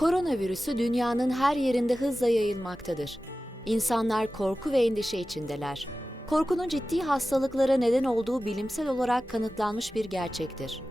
Koronavirüsü dünyanın her yerinde hızla yayılmaktadır. İnsanlar korku ve endişe içindeler. Korkunun ciddi hastalıklara neden olduğu bilimsel olarak kanıtlanmış bir gerçektir.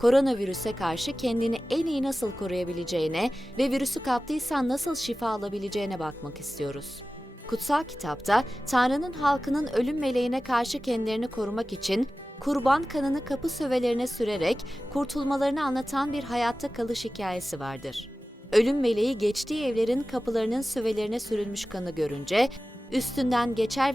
Koronavirüse karşı kendini en iyi nasıl koruyabileceğine ve virüsü kaptıysan nasıl şifa alabileceğine bakmak istiyoruz. Kutsal kitapta Tanrı'nın halkının ölüm meleğine karşı kendilerini korumak için kurban kanını kapı sövelerine sürerek kurtulmalarını anlatan bir hayatta kalış hikayesi vardır. Ölüm meleği geçtiği evlerin kapılarının sövelerine sürülmüş kanı görünce üstünden geçer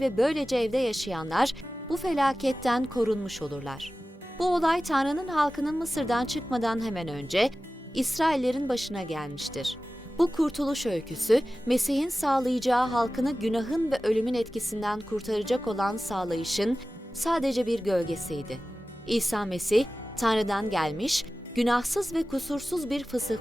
ve böylece evde yaşayanlar bu felaketten korunmuş olurlar. Bu olay Tanrı'nın halkının Mısır'dan çıkmadan hemen önce İsraillerin başına gelmiştir. Bu kurtuluş öyküsü Mesih'in sağlayacağı halkını günahın ve ölümün etkisinden kurtaracak olan sağlayışın sadece bir gölgesiydi. İsa Mesih Tanrı'dan gelmiş, günahsız ve kusursuz bir fısıh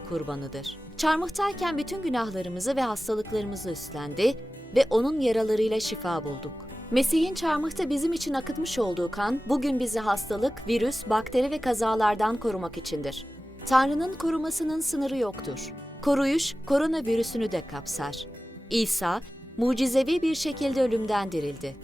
kurbanıdır. Çarmıhtayken bütün günahlarımızı ve hastalıklarımızı üstlendi ve onun yaralarıyla şifa bulduk. Mesih'in çarmıhta bizim için akıtmış olduğu kan bugün bizi hastalık, virüs, bakteri ve kazalardan korumak içindir. Tanrı'nın korumasının sınırı yoktur. Koruyuş koronavirüsünü de kapsar. İsa mucizevi bir şekilde ölümden dirildi.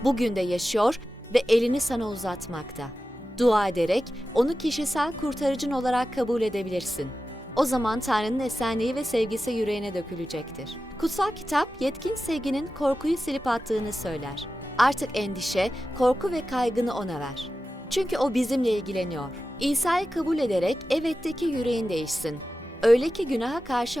Bugün de yaşıyor ve elini sana uzatmakta. Dua ederek onu kişisel kurtarıcın olarak kabul edebilirsin. O zaman Tanrı'nın esenliği ve sevgisi yüreğine dökülecektir. Kutsal kitap yetkin sevginin korkuyu silip attığını söyler. Artık endişe, korku ve kaygını ona ver. Çünkü o bizimle ilgileniyor. İsa'yı kabul ederek evetteki yüreğin değişsin. Öyle ki günaha karşı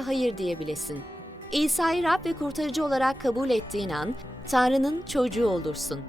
hayır diyebilesin. İsa'yı Rab ve kurtarıcı olarak kabul ettiğin an Tanrı'nın çocuğu olursun.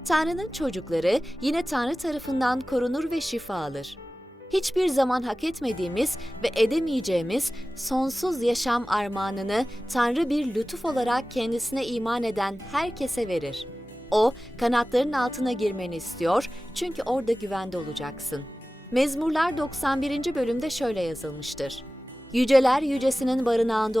Tanrı'nın çocukları yine Tanrı tarafından korunur ve şifa alır. Hiçbir zaman hak etmediğimiz ve edemeyeceğimiz sonsuz yaşam armağanını Tanrı bir lütuf olarak kendisine iman eden herkese verir. O, kanatların altına girmeni istiyor çünkü orada güvende olacaksın. Mezmurlar 91. bölümde şöyle yazılmıştır. Yüceler yücesinin barınağında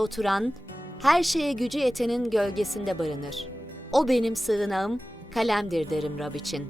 oturan, her şeye gücü yetenin gölgesinde barınır. O benim sığınağım, kalemdir derim Rab için.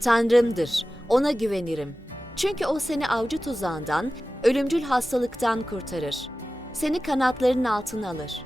Tanrımdır, ona güvenirim. Çünkü o seni avcı tuzağından, ölümcül hastalıktan kurtarır. Seni kanatlarının altına alır.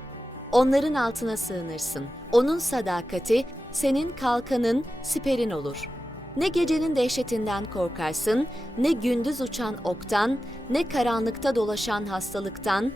Onların altına sığınırsın. Onun sadakati senin kalkanın, siperin olur. Ne gecenin dehşetinden korkarsın, ne gündüz uçan oktan, ne karanlıkta dolaşan hastalıktan,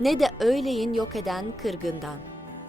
ne de öğleyin yok eden kırgından.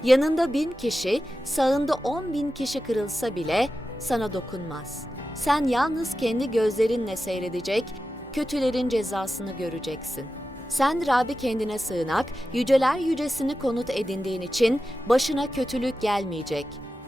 Yanında bin kişi, sağında on bin kişi kırılsa bile sana dokunmaz. Sen yalnız kendi gözlerinle seyredecek, kötülerin cezasını göreceksin. Sen Rab'i kendine sığınak, yüceler yücesini konut edindiğin için başına kötülük gelmeyecek.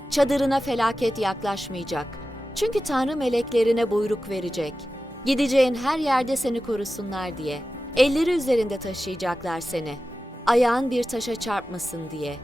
Çadırına felaket yaklaşmayacak. Çünkü Tanrı meleklerine buyruk verecek. Gideceğin her yerde seni korusunlar diye. Elleri üzerinde taşıyacaklar seni. Ayağın bir taşa çarpmasın diye.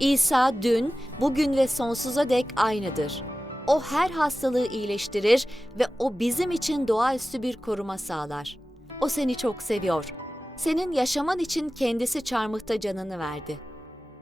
İsa dün, bugün ve sonsuza dek aynıdır. O her hastalığı iyileştirir ve o bizim için doğaüstü bir koruma sağlar. O seni çok seviyor. Senin yaşaman için kendisi çarmıhta canını verdi.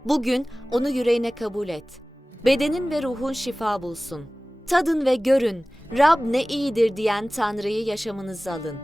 Bugün onu yüreğine kabul et. Bedenin ve ruhun şifa bulsun. Tadın ve görün, Rab ne iyidir diyen Tanrı'yı yaşamınıza alın.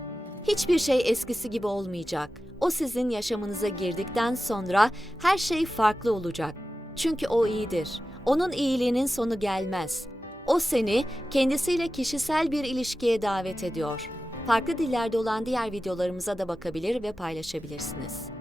Hiçbir şey eskisi gibi olmayacak. O sizin yaşamınıza girdikten sonra her şey farklı olacak. Çünkü o iyidir. Onun iyiliğinin sonu gelmez. O seni kendisiyle kişisel bir ilişkiye davet ediyor. Farklı dillerde olan diğer videolarımıza da bakabilir ve paylaşabilirsiniz.